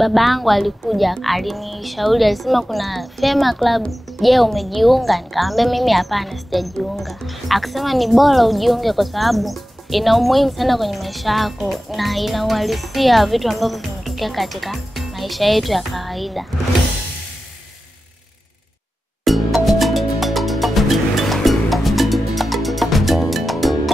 baba yangu alikuja, alinishauri, alisema kuna Fema Club, je, umejiunga? Nikamwambia mimi hapana, sijajiunga. Akasema ni bora ujiunge kwa sababu ina umuhimu sana kwenye maisha yako na ina uhalisia vitu ambavyo vimetokea katika maisha yetu ya kawaida.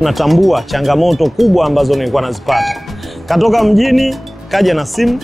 Natambua changamoto kubwa ambazo nilikuwa nazipata. Katoka mjini, kaja na simu,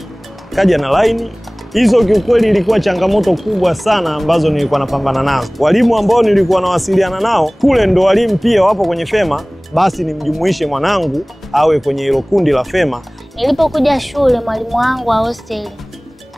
kaja na laini. Hizo kiukweli ilikuwa changamoto kubwa sana ambazo nilikuwa napambana nazo. Walimu ambao nilikuwa nawasiliana nao kule ndo walimu pia wapo kwenye Fema, basi nimjumuishe mwanangu awe kwenye hilo kundi la Fema. Nilipokuja shule, mwalimu wangu wa hosteli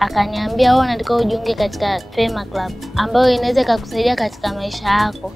akaniambia wewe unatakiwa ujiunge katika Fema Club ambayo inaweza ikakusaidia katika maisha yako.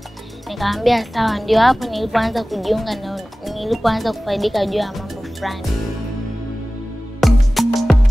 Nikamwambia sawa. Ndio hapo nilipoanza kujiunga na nilipoanza kufaidika juu ya mambo fulani.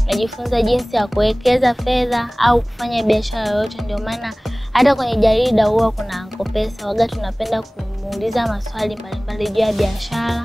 Najifunza jinsi ya kuwekeza fedha au kufanya biashara yoyote. Ndio maana hata kwenye jarida huwa kuna Anko Pesa, waga tunapenda kumuuliza maswali mbalimbali juu ya biashara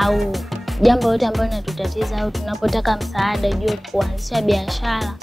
au jambo lote ambalo linatutatiza au tunapotaka msaada juu kuanzisha biashara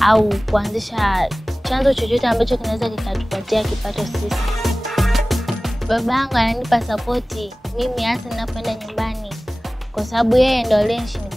au kuanzisha chanzo chochote ambacho kinaweza kikatupatia kipato sisi. Baba yangu ananipa sapoti mimi hasa ninapoenda nyumbani, kwa sababu yeye ndo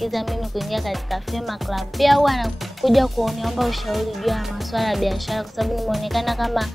aliyenishinikiza mimi kuingia katika Fema Club. Pia huwa anakuja kuniomba ushauri juu ya masuala ya biashara, kwa sababu nimeonekana kama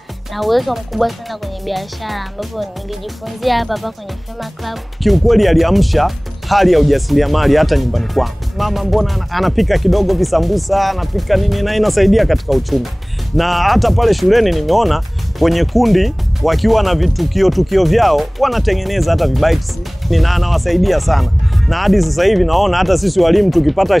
na uwezo mkubwa sana kwenye biashara, ambapo nilijifunzia hapa hapa kwenye Fema Club. Kiukweli aliamsha hali ya ujasiriamali hata nyumbani kwangu. Mama mbona anapika kidogo visambusa, anapika nini, na inasaidia katika uchumi. Na hata pale shuleni nimeona kwenye kundi wakiwa na vitukio tukio vyao wanatengeneza hata vibites, na anawasaidia sana, na hadi sasa hivi naona hata sisi walimu tukipata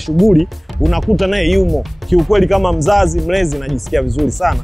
shughuli unakuta naye yumo. Kiukweli kama mzazi mlezi, najisikia vizuri sana.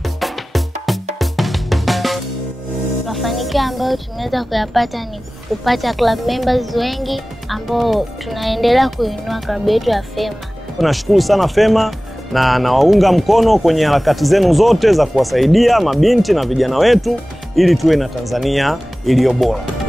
Mafanikio ambayo tumeweza kuyapata ni kupata club members wengi ambao tunaendelea kuinua klabu yetu ya Fema. Nashukuru sana Fema na nawaunga mkono kwenye harakati zenu zote za kuwasaidia mabinti na vijana wetu ili tuwe na Tanzania iliyo bora.